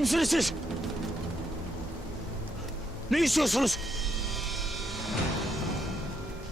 Kimsiniz siz? Ne istiyorsunuz?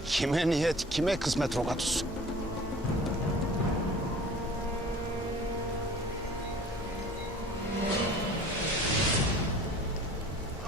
Kime niyet, kime kısmet Rogatus?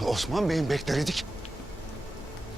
Osman Bey'in bekleriydik.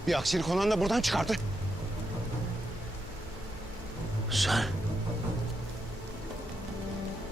Bir aksilik olan da buradan çıkardı. Sen...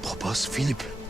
Papaz Filip.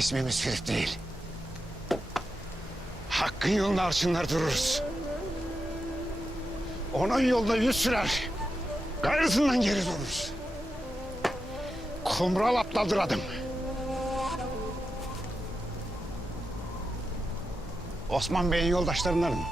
İsmimiz Filip değil. Hakkın yolunda arşınlar dururuz. Onun yolda yüz sürer. Gayrısından geri dururuz. Kumral atladır adım. Osman Bey'in yoldaşlarındanım.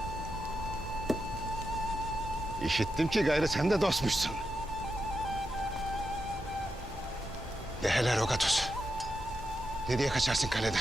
İşittim ki gayrı sen de dostmuşsun. De hele Rogatus. Ne diye kaçarsın kaleden?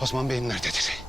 Osman Bey'in nerededir?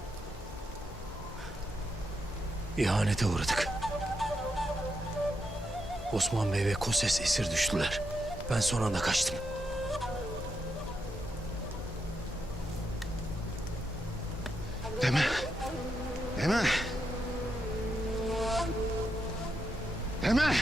İhanete uğradık. Osman Bey ve Koses esir düştüler. Ben son anda kaçtım. Deme. Deme. Deme.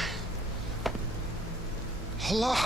Allah.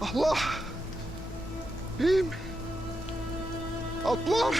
Allah. Beyim. Atlar.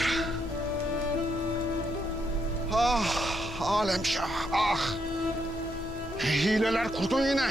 Ah, Alemşah, ah. Ne hileler kurdun yine.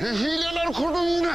Ne hileler kurdun yine.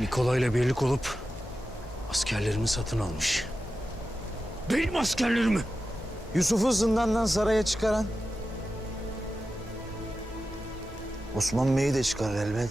Nikolay'la birlik olup askerlerimi satın almış. Benim askerlerimi. Yusuf'u zindandan saraya çıkaran. Osman Bey'i de çıkarır elbet.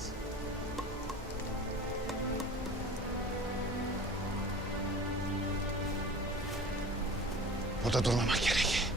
Burada durmamak gerek.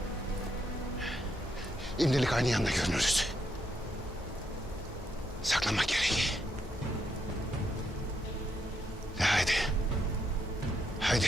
İmdilik aynı yanda görünürüz. Saklanmak gerek. De haydi. Haydi.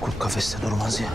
Kurt kafeste durmaz ya.